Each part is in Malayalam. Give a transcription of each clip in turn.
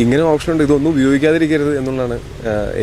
ഇങ്ങനെ ഓപ്ഷൻ ഉണ്ട്. ഇതൊന്നും ഉപയോഗിക്കാതിരിക്കരുത് എന്നുള്ളതാണ്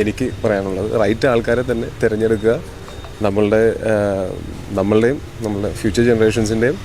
എനിക്ക് പറയാനുള്ളത്. റൈറ്റ് ആൾക്കാരെ തന്നെ തിരഞ്ഞെടുക്കുക. നമ്മളുടെ നമ്മളുടെയും നമ്മളുടെ ഫ്യൂച്ചർ ജനറേഷൻസിന്റെയും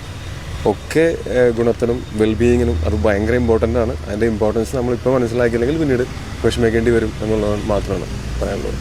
ഒക്കെ ഗുണത്തിനും വെൽബീയിങ്ങിനും അത് ഭയങ്കര ഇമ്പോർട്ടന്റ് ആണ്. അതിന്റെ ഇമ്പോർട്ടൻസ് നമ്മളിപ്പോൾ മനസ്സിലാക്കിയില്ലെങ്കിൽ പിന്നീട് വിഷമിക്കേണ്ടി വരും എന്നുള്ളത് മാത്രമാണ് പറയാനുള്ളത്.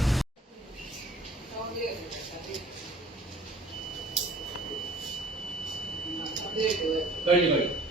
കഴിഞ്ഞു കഴിഞ്ഞു.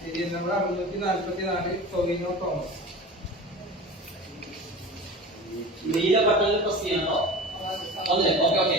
സീരിയൽ നമ്പർ അറുന്നൂറ്റി നാൽപ്പത്തി നാല് ടൊവിനോ തോമസ് നീല ബട്ടണിൽ പ്രസ് ചെയ്യണോ ഒന്ന് ഓക്കെ ഓക്കെ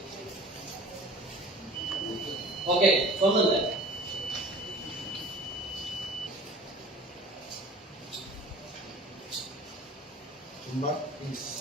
ഓക്കെ ഒന്നുമില്ല.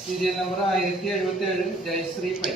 സീരിയൽ നമ്പർ ആയിരത്തി എഴുപത്തി ഏഴ് ജയശ്രീ പൈ.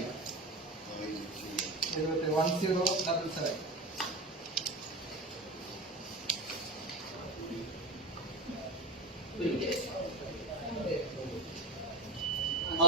എഴുപത്തി one zero double seven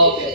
okay.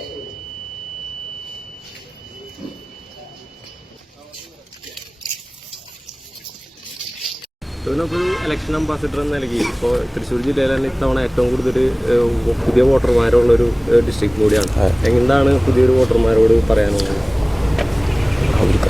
ഒരു ഇലക്ഷൻ അംബാസിഡർ എന്ന നിലയ്ക്ക്. ഇപ്പോൾ തൃശ്ശൂർ ജില്ലയിൽ തന്നെ ഇത്തവണ ഏറ്റവും കൂടുതൽ പുതിയ പുതിയ വോട്ടർമാരുള്ളൊരു ഡിസ്ട്രിക്ട് കൂടിയാണ്. എന്താണ് പുതിയൊരു വോട്ടർമാരോട് പറയാനുള്ളത്?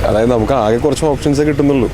അതായത് നമുക്ക് ആകെ കുറച്ച് ഓപ്ഷൻസ് കിട്ടുന്നുള്ളൂ.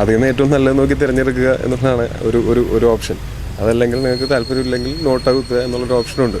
അതിൽ നിന്ന് ഏറ്റവും നല്ലത് നോക്കി തിരഞ്ഞെടുക്കുക എന്നുള്ളതാണ് ഒരു ഒരു ഒരു ഓപ്ഷൻ അതല്ലെങ്കിൽ നിങ്ങൾക്ക് താല്പര്യമില്ലെങ്കിൽ നോട്ട് ആക്കുക എന്നുള്ളൊരു ഓപ്ഷനുണ്ട്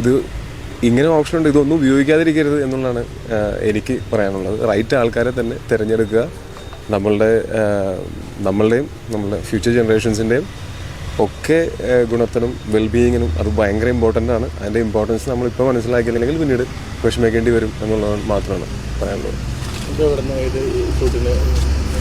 ഇത് ഇങ്ങനെ ഓപ്ഷൻ ഉണ്ട് ഇതൊന്നും ഉപയോഗിക്കാതിരിക്കരുത് എന്നുള്ളതാണ് എനിക്ക് പറയാനുള്ളത്. റൈറ്റ് ആൾക്കാരെ തന്നെ തിരഞ്ഞെടുക്കുക. നമ്മളുടെ നമ്മളുടെയും നമ്മളുടെ ഫ്യൂച്ചർ ജനറേഷൻസിന്റെയും ഒക്കെ ഗുണത്തിനും വെൽബീയിങ്ങിനും അത് ഭയങ്കര ഇമ്പോർട്ടന്റ് ആണ്. അതിന്റെ ഇമ്പോർട്ടൻസ് നമ്മളിപ്പോൾ മനസ്സിലാക്കിയില്ലെങ്കിൽ പിന്നീട് വിഷമിക്കേണ്ടി വരും എന്നുള്ളത് മാത്രമാണ് പറയാനുള്ളത്.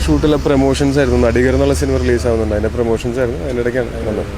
ഷൂട്ടിലെ? പ്രൊമോഷൻസ് ആയിരുന്നു. നടികർ എന്നുള്ള സിനിമ റിലീസ് ആവുന്നുണ്ട്. അതിന്റെ പ്രൊമോഷൻസ് ആയിരുന്നു. അതിന്റെ ഇടയ്ക്കാണ്. വന്നത്.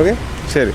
ഓക്കെ? ശരി.